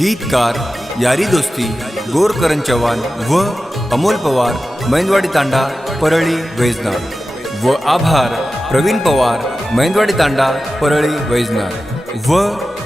गीतकार यारी दोस्ती गोरकरण चव्हाण व अमोल पवार मैंदवाडी तांडा परळी वैजनाथ. व आभार प्रवीण पवार मैंदवाडी तांडा परळी वैजनाथ. व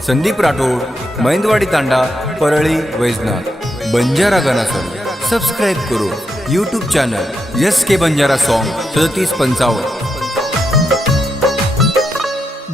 संदीप राठोड मैंदवाडी तांडा परळी वैजनाथ. बंजारा गाना सॉन्ग सबस्क्राईब करू. YouTube channel S K Banjara song सदतीस पंचावन्न.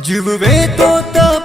जीववे तो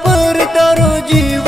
पर तारो जीव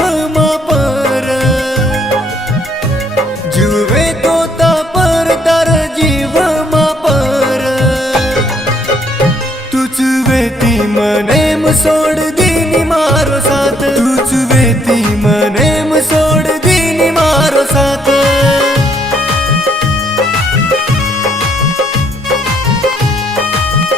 मनेम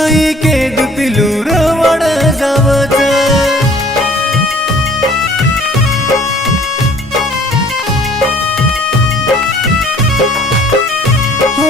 कुकाई केद पिलूर वाड जावच हो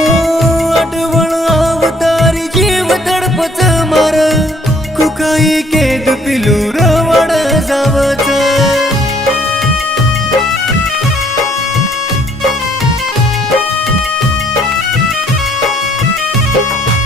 आठवण अवतारी जीव तडपच मार. कुकाई केद पिलूर वाड जावच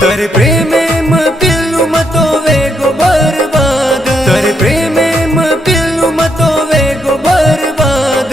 तर प्रेमे म पिल्लू मतो वेगो बरबाद। तर प्रेमे म पिल्लू मतो वेगो बरबाद।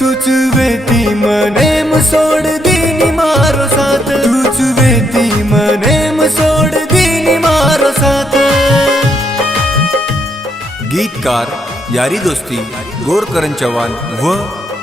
तुझ वेती मनेम सोड दिनी मारो साथ। तुझ वेती मनेम सोड दिनी मारो साथ। गीतकार यारी दोस्ती गोरकरण चव्हाण व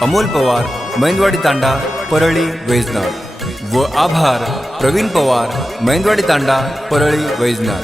अमोल पवार मैंदवाडी तांडा परळी वैजनाथ व आभार प्रवीण पवार मैंदवाडी तांडा परळी वैजनाथ.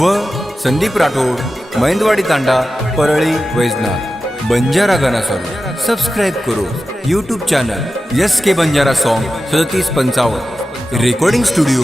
व संदीप राठोड मैंदवाडी तांडा परळी वैजनाथ. बंजारा गाना सॉन्ग सबस्क्राईब करू. यूट्यूब चॅनल यस के बंजारा सॉन्ग सदतीस पंचावन्न. Recording studio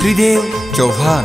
Tridev Chauhan.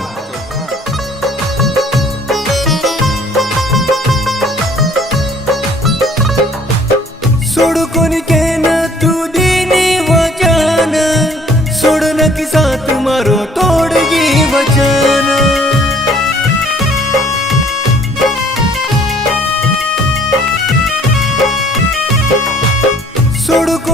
सोडू कोणी के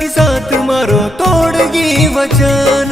की साथ मारो तोडगी वचन।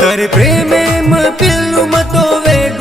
तर प्रेमे म पिल्लू मतो वेग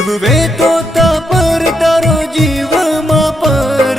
घडवे तो तापर तारो जीव मापर.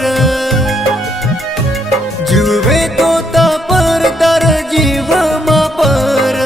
जीवे तो तापर तार जीव मापर.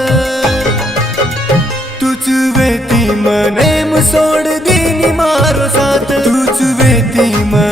तूच वेती मने सोड दिनी मारो साथ. तूच वेती मन